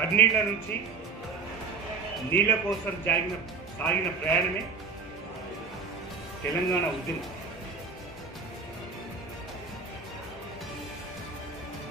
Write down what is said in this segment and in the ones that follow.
కన్నీళ్ళ నుంచి నీళ్ళ కోసం జాగిన సాగిన ప్రయాణమే తెలంగాణ ఉద్యమం.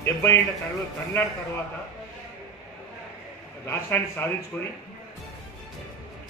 డెబ్బై ఏళ్ళ తర్వాత కర్ణాటక తర్వాత రాష్ట్రాన్ని సాధించుకొని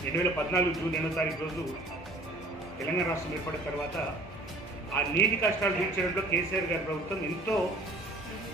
రెండు వేల పద్నాలుగు జూన్ రెండో తారీఖు రోజు తెలంగాణ రాష్ట్రం ఏర్పడిన తర్వాత ఆ నీటి కష్టాలు తీర్చడంలో కేసీఆర్ గారి ప్రభుత్వం ఎంతో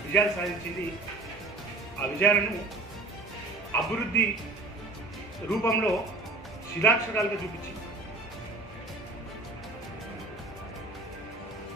విజయాలు సాధించింది. ఆ విజయాలను అభివృద్ధి రూపంలో శిలాక్షరాలుగా చూపించింది.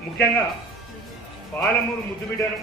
ముఖ్యంగా పాలమూరు ముద్దు బిడ్డను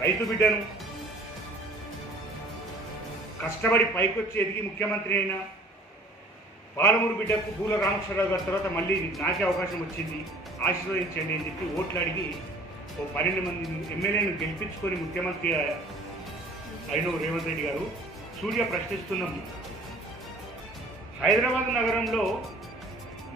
రైతు బిడ్డను కష్టపడి పైకొచ్చి ఎదిగి ముఖ్యమంత్రి అయిన పాలమూరు బిడ్డకు పూల రామకృష్ణరావు గారి తర్వాత మళ్ళీ నాకే అవకాశం వచ్చింది ఆశీర్వదించండి అని చెప్పి ఓట్లు అడిగి ఓ పన్నెండు మంది ఎమ్మెల్యేను గెలిపించుకొని ముఖ్యమంత్రి అయిన రేవంత్ రెడ్డి గారు సూర్య ప్రశ్నిస్తున్నాం హైదరాబాద్ నగరంలో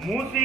మూసి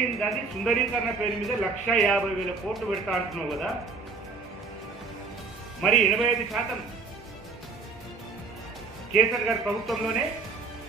సుందరీకరణ పేరు మీద లక్ష యాభై వేల కోట్లు పెడతా అంటున్నావు కదా. మరి ఎనభై ఐదు శాతం కేసీఆర్ గారి ప్రభుత్వంలోనే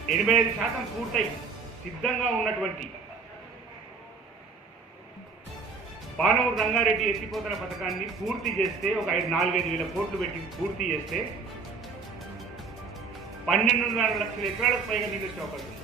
ఎనభై ఐదు శాతం పూర్తయి సిద్ధంగా ఉన్నటువంటి పానవూరు రంగారెడ్డి ఎత్తిపోతల పథకాన్ని పూర్తి చేస్తే ఒక ఐదు నాలుగైదు వేల కోట్లు పెట్టి పూర్తి చేస్తే పన్నెండున్నర లక్షల ఎకరాలకు పైగా నీళ్ళు వచ్చే అవకాశం ఉంది.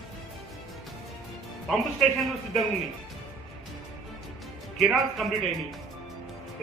పంపు స్టేషన్లు సిద్ధంగా ఉన్నాయి కెనాల్స్ కంప్లీట్ అయినాయి.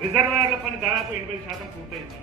రిజర్వాయర్ల పని దాదాపు ఎనభై శాతం పూర్తయింది.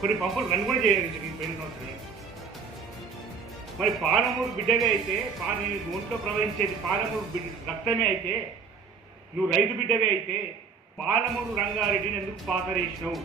కొన్ని పంపులు రన్ కూడా చేయాలి జరిగింది పోయిన సంవత్సరం. మరి పాలమూరు బిడ్డగా అయితే పా- నీ ఒంట్లో ప్రవహించేది పాలమూరు బిడ్డ రక్తమే అయితే నువ్వు రైతు బిడ్డవే అయితే పాలమూరు రంగారెడ్డిని ఎందుకు పాతరేసినావు?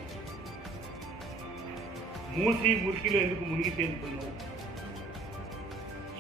మూసి మురికిలో ఎందుకు మునిగి తేలుతున్నావు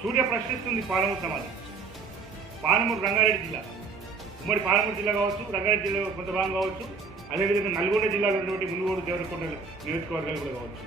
సూర్య ప్రశ్నిస్తుంది పాలమూరు సమాజం. పాలమూరు రంగారెడ్డి జిల్లా. ఉమ్మడి పాలమూరు జిల్లా కావచ్చు రంగారెడ్డి జిల్లా కొంత భాగం కావచ్చు అదేవిధంగా నల్గొండ జిల్లాలో ఉన్నటువంటి మునుగోడు దేవరకొండ నియోజకవర్గాలు కూడా కావచ్చు.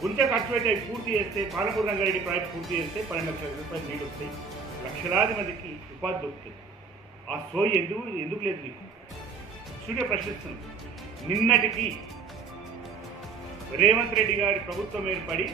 కొంచెం ఖర్చు పెట్టే పూర్తి చేస్తే పాలమూరు రంగారెడ్డి ప్రాజెక్ట్ పూర్తి చేస్తే పన్నెండు లక్షల రూపాయలు నీళ్ళు వస్తాయి. లక్షలాది మందికి ఉపాధి దొరుకుతుంది. ఆ సోయి ఎందుకు ఎందుకు లేదు నీకు? సూర్య ప్రశ్నిస్తుంది. నిన్నటికి రేవంత్ రెడ్డి గారి ప్రభుత్వం ఏర్పడి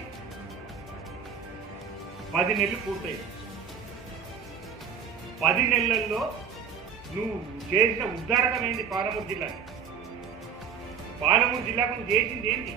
పది నెలలు పూర్తయింది. పది నెలల్లో నువ్వు చేసిన ఉద్దారకమైంది పాలమూరు జిల్లా పాలమూరు జిల్లాకు నువ్వు చేసింది ఏంటి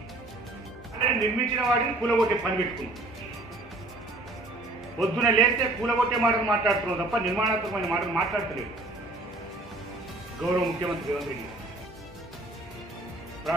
అంటే నిర్మించిన వాడిని కూలగొట్టే పని పెట్టుకున్నావు. పొద్దున లేస్తే కూలగొట్టే మాటలు మాట్లాడుతున్నావు తప్ప నిర్మాణాత్మకమైన మాటలు మాట్లాడతలేవు. గౌరవ ముఖ్యమంత్రి రేవంత్ రెడ్డి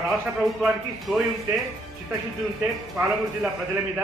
రాష్ట్ర ప్రభుత్వానికి సోయి ఉంటే చిత్తశుద్ధి ఉంటే పాలమూరు జిల్లా ప్రజల మీద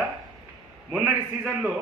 మొన్నటి సీజన్లో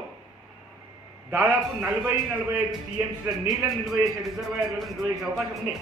దాదాపు నలభై నలభై ఐదు టీఎంసీల నీళ్ళని నిల్వ చేసే రిజర్వాయర్లను నిల్వ చేసే అవకాశం ఉంది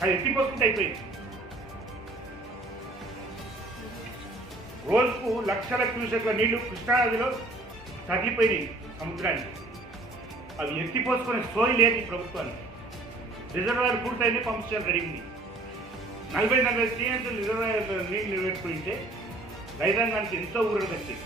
అది ఎత్తిపోతుంటే అయిపోయింది. రోజుకు లక్షల క్యూసెక్ల నీళ్ళు కృష్ణానదిలో తగిలిపోయినాయి సముద్రానికి. అవి ఎత్తిపోసుకునే సోయి లేదు ఈ ప్రభుత్వానికి. రిజర్వాయర్ పూర్తయింది పంప్ స్టేషన్ రెడీ ఉంది నలభై నలభై టీఎంసీ రిజర్వాయర్ నీళ్ళు నిలబెట్టుకుంటే రైతాంగానికి ఎంతో ఊరట తగ్గింది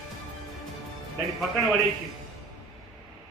దాన్ని పక్కన పడేసింది.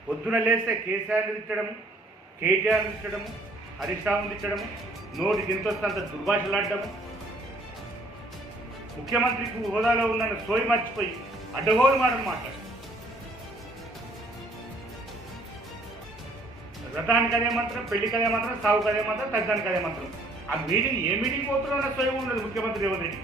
పొద్దున లేస్తే కేసీఆర్ని తిట్టడము కేటీఆర్ని తిట్టడము హరీష్ రావుని తిట్టడము నోటికి ఎంత వస్తే అంత దుర్భాషలాడటము ముఖ్యమంత్రికి హోదాలో ఉన్న సోయి మర్చిపోయి అడ్డగోలు మాటలు మాట్లాడు వ్రతానికి అదే మంత్రం పెళ్ళికి అదే మంత్రం సాగుకు అదే మంత్రం తగ్గానికి అదే మంత్రం. ఆ మీటింగ్ ఏ మీటింగ్ పోతున్నా స్వయం ఉండదు ముఖ్యమంత్రి రేవంత్ రెడ్డి.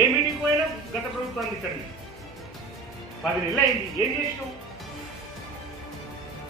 ఏ మీటింగ్ పోయినా గత ప్రభుత్వానికి ఇచ్చండి పది నెలలు అయింది ఏం చేసినావు?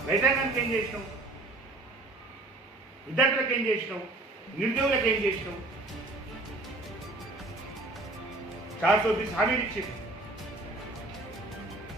రైతాంగానికి ఏం చేసినావు? విద్యార్థులకు ఏం చేసినావు? నిరుద్యోగులకు ఏం చేసినావు? చాలా కొద్ది హామీలు ఇచ్చింది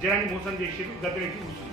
జనాన్ని మోసం చేసిండు గద్దెనెక్కి కూర్చుంది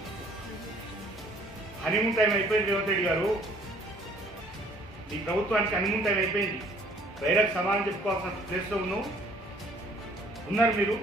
హనీమూన్ టైం అయిపోయింది రేవంత్ రెడ్డి గారు. ఈ ప్రభుత్వానికి హనీమూన్ టైం అయిపోయింది. బయటకు సమానం చెప్పుకోవాల్సిన ప్లేస్లో ఉన్నాం. ఉన్నారు మీరు?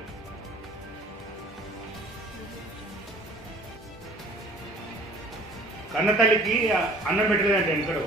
కన్నతల్లికి అన్నం పెట్టలేదంటే వెనకడు.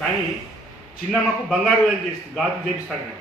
కానీ చిన్నమ్మకు బంగారు వేలు చేసి గాజు చేపిస్తాడంట.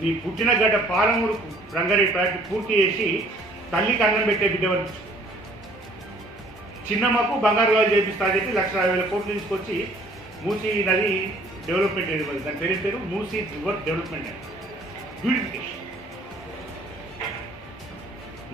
నీ పుట్టిన గడ్డ పాలమూరు రంగారెడ్డి ప్రాజెక్టు పూర్తి చేసి తల్లికి అన్నం పెట్టే బిడ్డ వరకు చిన్నమ్మకు బంగారు గాజు చేపిస్తా అని చెప్పి లక్ష యాభై వేల కోట్లు తీసుకొచ్చి మూసీ నది డెవలప్మెంట్ ఏది మరి దాని పేరు పేరు? Musi river development and beautification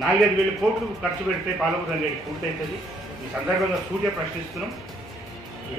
నాలుగైదు వేల కోట్లు ఖర్చు పెడితే పాలమూరు రంగారెడ్డి పూర్తవుతుంది ఈ సందర్భంగా సూర్య ప్రశ్నిస్తున్నాం.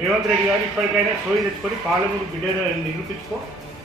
రేవంత్ రెడ్డి గారు ఇప్పటికైనా సోయి తెచ్చుకొని పాలమూరు బిడ్డ నిరూపించుకో.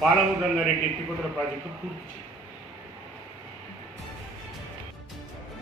పాలమూరు రంగారెడ్డి ఎత్తిపోతుల ప్రాజెక్టు పూర్తి చేయి.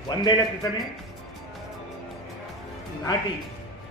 వందేళ్ళ క్రితమే నాటి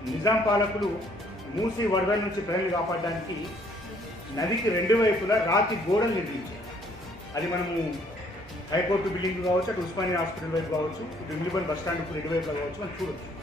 నిజాం పాలకులు మూసి వరద నుంచి ప్రజలు కాపాడడానికి నదికి రెండు వైపులా రాతి గోడలు నిర్మించారు. అది మనము హైకోర్టు బిల్డింగ్ కావచ్చు అటు ఉస్మానియా హాస్పిటల్ వైపు కావచ్చు ఇటు ఇమ్లిబన్ బస్ స్టాండ్ రెండు వైపులా కావచ్చు మనం చూడొచ్చు.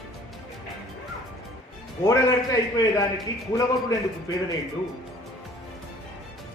గోడ కడితే అయిపోయేదానికి కూలగొట్టుడు ఎందుకు? పేదలేడు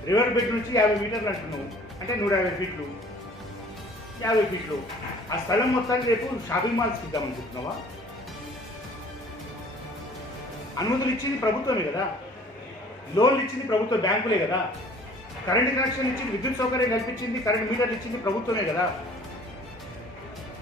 రివర్ బెడ్ నుంచి యాభై మీటర్లు అంటున్నావు. అంటే నూట యాభై ఫీట్లు. యాభై ఫీట్లు. ఆ స్థలం మొత్తానికి రేపు షాపింగ్ మాల్స్కి ఇద్దామనుకుంటున్నావా అనుమతులు ఇచ్చింది ప్రభుత్వమే కదా. లోన్లు ఇచ్చింది ప్రభుత్వ బ్యాంకులే కదా. కరెంట్ కనెక్షన్ ఇచ్చింది విద్యుత్ సౌకర్యం కల్పించింది కరెంట్ మీటర్లు ఇచ్చింది ప్రభుత్వమే కదా.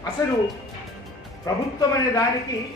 అసలు ప్రభుత్వం అనే దానికి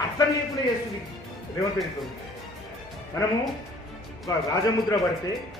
అర్థం లేకుండా చేస్తుంది రేవంత్ రెడ్డి ప్రభుత్వం. మనము ఒక రాజముద్ర పడితే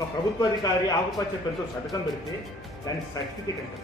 ఒక ప్రభుత్వ అధికారి ఆకుపచ్చ పెంతో శతకం పెడితే దానికి సర్టిఫికేట్ అంటారు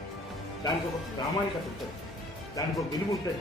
దానికి ఒక ప్రామాణికత ఉంటుంది. దానికి ఒక విలువ ఉంటుంది.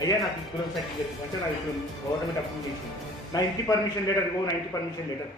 అయ్యా నాకు ఇప్పుడు సర్టిఫికేట్ అంటే నాకు ఇప్పుడు గవర్నమెంట్ అప్రూవ్ చేసింది. నా ఇంటి పర్మిషన్ లెటర్ ఇగో నా ఇంటి పర్మిషన్ లెటర్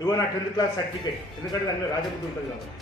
ఇగో నా టెన్త్ క్లాస్ సర్టిఫికేట్ ఎందుకంటే దానిలో రాజముద్ర ఉంటుంది కాబట్టి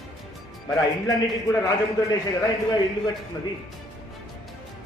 మరి ఆ ఇండ్లన్నిటికి కూడా రాజముద్ర వేసే కదా ఎందుకు ఇల్లు కట్టుకున్నది?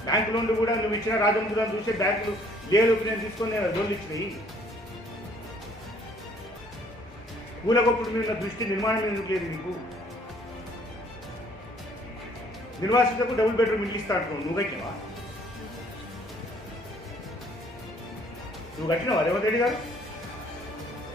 బ్యాంకు లోన్లు కూడా నువ్వు ఇచ్చిన రాజముద్ర చూస్తే బ్యాంకులు లేదు నేను తీసుకొని నేను లోన్లు ఇచ్చినాయి. కూలగొప్పుడు మీద దృష్టి నిర్మాణం ఎందుకు లేదు నీకు? నిర్వాసితకు డబుల్ బెడ్రూమ్ ఇల్లు ఇస్తా అంటున్నావు నువ్వు నువ్వు కట్టినవా? రేవంత్ రెడ్డి గారు?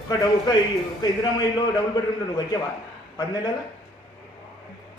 ఒక డబు ఒక ఒక ఇందిరామయ్యలో డబుల్ బెడ్రూమ్లో నువ్వు వచ్చావా పది నెలల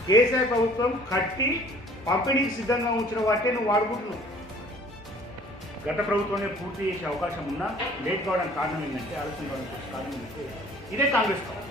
కేసీఆర్ ప్రభుత్వం కట్టి పంపిణీకి సిద్ధంగా ఉంచిన వాటే నువ్వు వాడుకుంటున్నావు. గత ప్రభుత్వమే పూర్తి చేసే అవకాశం ఉన్నా లేట్ కావడానికి కారణం ఏంటంటే ఆలస్యం కావడానికి కారణం ఏంటంటే ఇదే కాంగ్రెస్ పార్టీ.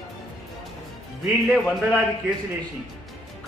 వీళ్ళే వందలాది కేసులు వేసి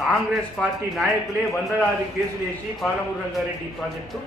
కాంగ్రెస్ పార్టీ నాయకులే వందలాది కేసులు వేసి పాలమూరు రంగారెడ్డి ప్రాజెక్టు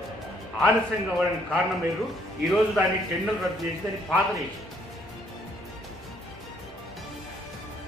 ఆలస్యంగా అవ్వడానికి కారణం మీరు ఈరోజు దాన్ని టెండర్ రద్దు చేసి దాన్ని పాతరేసి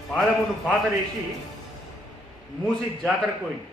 పాలమూరు పాతరేసి మూసి జాతరకు పోయింది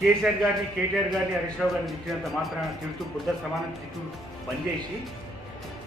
కేసీఆర్ గారిని కేటీఆర్ గారిని హరీష్ రావు గారిని తిట్టినంత మాత్రాన తిడుతూ బుద్ధ సమానం తిట్టు బంద్ చేసి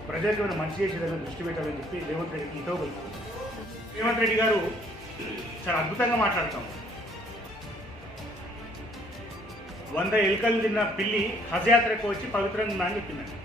ప్రజలకు మనం మంచి దగ్గర దృష్టి పెట్టాలని చెప్పి రేవంత్ రెడ్డికి ఇటో రేవంత్ రెడ్డి గారు చాలా అద్భుతంగా మాట్లాడతాం వంద ఎలుకలు తిన్న పిల్లి హజయాత్రకు వచ్చి పవిత్రంగా ఉందా అని చెప్పిందండి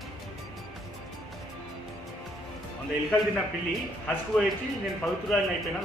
వంద ఎలుకలు తిన్న పిల్లి హజ్కు వచ్చి నేను పవిత్రురాలని అయిపోయినా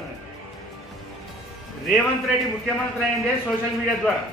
రేవంత్ రెడ్డి ముఖ్యమంత్రి అయిందే సోషల్ మీడియా ద్వారా.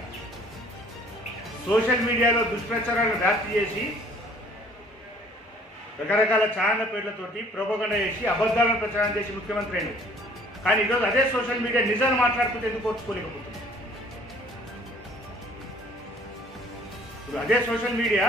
సోషల్ మీడియాలో దుష్ప్రచారాలను వ్యాప్తి చేసి రకరకాల ఛానల్ పేర్లతోటి ప్రోపగండ చేసి అబద్ధాలను ప్రచారం చేసి ముఖ్యమంత్రి అయింది. కానీ ఈరోజు అదే సోషల్ మీడియా నిజాలు మాట్లాడుకుంటే ఎందుకు ఓర్చుకోలేకపోతుంది ఇప్పుడు అదే సోషల్ మీడియా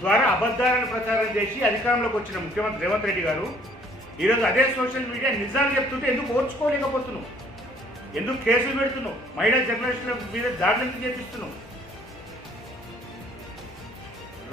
ద్వారా అబద్ధాలను ప్రచారం చేసి అధికారంలోకి వచ్చిన ముఖ్యమంత్రి రేవంత్ రెడ్డి గారు ఈరోజు అదే సోషల్ మీడియా నిజాలు చెప్తుంటే ఎందుకు ఓర్చుకోలేకపోతున్నావు? ఎందుకు కేసులు పెడుతున్నావు? మహిళా జర్నలిస్టుల మీద దాడులు చేపిస్తున్నావు?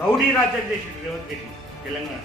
రౌడీ రాజ్యం చేసిండు రేవంత్ రెడ్డి తెలంగాణ.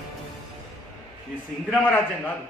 ఇది ఇందిరమ రాజ్యం కాదు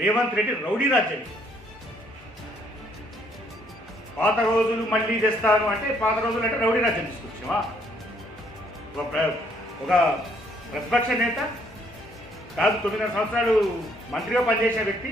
రేవంత్ రెడ్డి రౌడీ రాజ్యం. ఇది. పాత రోజులు మళ్ళీ తెస్తాను అంటే పాత రోజులు అంటే రౌడీ రాజ్యం తీసుకొచ్చామా ఒక ప్రతిపక్ష నేత కాదు తొమ్మిదిన్నర సంవత్సరాలు మంత్రిగా పనిచేసిన వ్యక్తి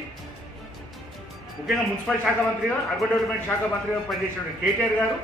ముఖ్యంగా మున్సిపల్ శాఖ మంత్రిగా అర్బన్ డెవలప్మెంట్ శాఖ మంత్రిగా పనిచేసిన కేటీఆర్ గారు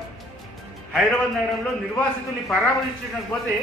హైదరాబాద్ నగరంలో నిర్వాసితుల్ని పరామర్శించడానికి పోతే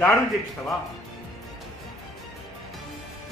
దాడులు చేపిస్తావా?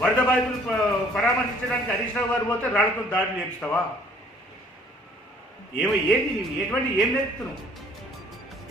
వరద బాధితులు పరామర్శించడానికి హరీష్ రావు గారు పోతే రాళ్ళతో దాడులు చేపిస్తావా? ఏమో ఏంది ఎటువంటి ఏం నేర్పుతున్నావు?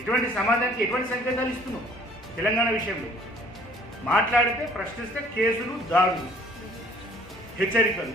ఎటువంటి సమాజానికి ఎటువంటి సంకేతాలు ఇస్తున్నావు? తెలంగాణ విషయంలో. మాట్లాడితే ప్రశ్నిస్తే కేసులు దాడులు హెచ్చరికలు.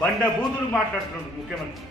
బండబూతులు మాట్లాడుతున్నాడు ముఖ్యమంత్రి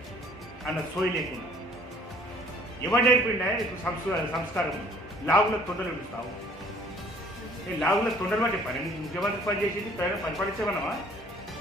అన్న సోయి లేకుండా. ఎవరు నేర్పిండా? నీకు సంస్కారం సంస్కారం. లాగుల తొండలు విడుస్తావు ఏ లాగుల తొండలు అంటే పని? ముఖ్యమంత్రి పని చేసేది పని పని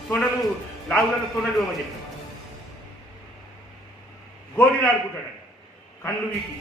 తొండలు లావులలో తొండలు ఇవ్వమని చెప్పాను గోడీలు ఆడుకుంటాడంట కళ్ళు వీకి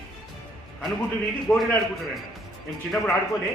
కనుగుడ్డు వీకి గోడీలు ఆడుకుంటాడంట మేము చిన్నప్పుడు ఆడుకోలే.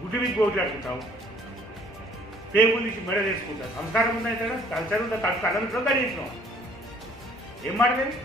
గుడ్డు మీద పోట్లాడుకుంటావు పేగులు తీసి మెడ వేసుకుంటాం. సంస్కారం ఉందా కదా కల్చర్ ఉందా? కట్టు కళ్ళ చేసినావు ఏం మాట్లాడేది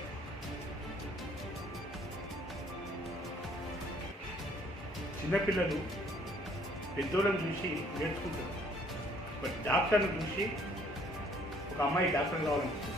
చిన్నపిల్లలు పెద్దోళ్ళని చూసి నేర్చుకుంటారు. బట్ డాక్టర్ని చూసి ఒక అమ్మాయి డాక్టర్ కావాలనుకుంటుంది.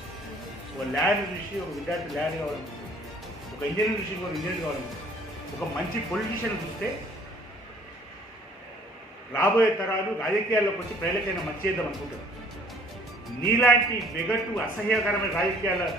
ఒక ల్యాడ్ చూసి ఒక విద్యార్థి ల్యాడ్ కావాలనుకుంటుంది ఒక ఇంజనీర్ చూసి ఒక ఇంజనీర్ కావాలనుకుంటుంది ఒక మంచి పొలిటీషియన్ చూస్తే రాబోయే తరాలు రాజకీయాల్లోకి వచ్చి ప్రజలకైనా మంచి చేద్దాం అనుకుంటారు నీలాంటి వెగట్టు అసహ్యకరమైన రాజకీయాల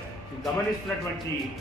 గమనిస్తున్నటువంటి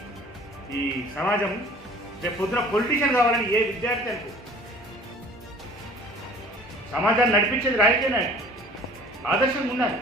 ఈ సమాజం రేపు పొద్దున పొలిటీషియన్ కావాలని ఏ విద్యార్థి అనుకో. సమాజాన్ని నడిపించేది రాజకీయ నాయకుడు. ఆదర్శం ఉండాలి.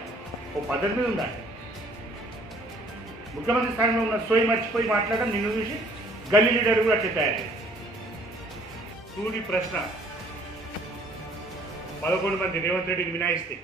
ఓ పద్ధతి మీద ఉండాలి. ముఖ్యమంత్రి స్థానంలో ఉన్న సోయి మర్చిపోయి మాట్లాడడం నిన్ను చూసి గల్లీ లీడర్ కూడా అట్లా తయారు సూడి ప్రశ్న. పదకొండు మంది రేవంత్ రెడ్డిని మినాయిస్తే.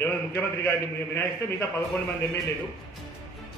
రేవంత్ ముఖ్యమంత్రి గారిని మినాయిస్తే మిగతా పదకొండు మంది ఎమ్మెల్యేలు.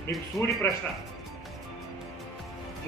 మీకు సూడి ప్రశ్న.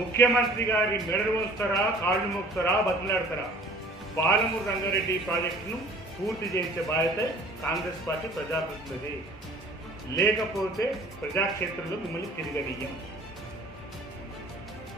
ముఖ్యమంత్రి గారి మెడలు మోస్తారా కాళ్ళు మోస్తారా బతులాడతారా పాలమూరు రంగారెడ్డి ప్రాజెక్టును పూర్తి చేయించే బాధ్యత కాంగ్రెస్ పార్టీ ప్రజాప్రతినిధి లేకపోతే ప్రజాక్షేత్రంలో మిమ్మల్ని తిరగనీయం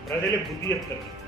ప్రజలే బుద్ధి చెప్తారు.